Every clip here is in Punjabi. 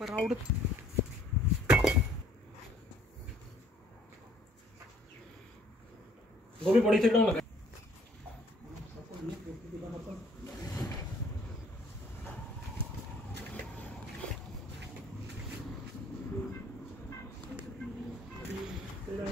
प्राउड वो भी बड़ी थी लगा? ਨਾ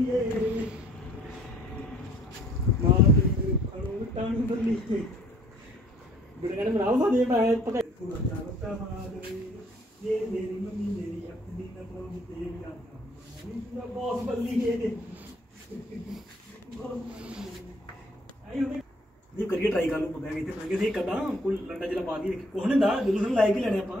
ਕਰੀਏ ਟਰਾਈ ਕਰ ਲੂ ਬੰਦਿਆਂ ਇੱਥੇ ਸੰਗੇ ਸੀ ਕਦਾਂ ਕੋਈ ਲੰਡਾ ਜਿਹੜਾ ਪਾ ਦੀ ਕੋਹ ਨਹੀਂ ਦਾ ਜਦੋਂ ਨੂੰ ਲਾਇਕ ਹੀ ਲੈਣੇ ਆਪਾਂ।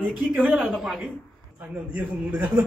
ਦੇਖੀ ਕਿਹੋ ਜਿਹਾ ਲੱਗਦਾ ਪਾ ਕੇ। ਸੰਗ ਹੁੰਦੀ ਹੈ ਮੂਡ ਕਰਦਾ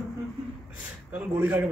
ਕੱਲ ਗੋਲੀ ਖਾ ਕੇ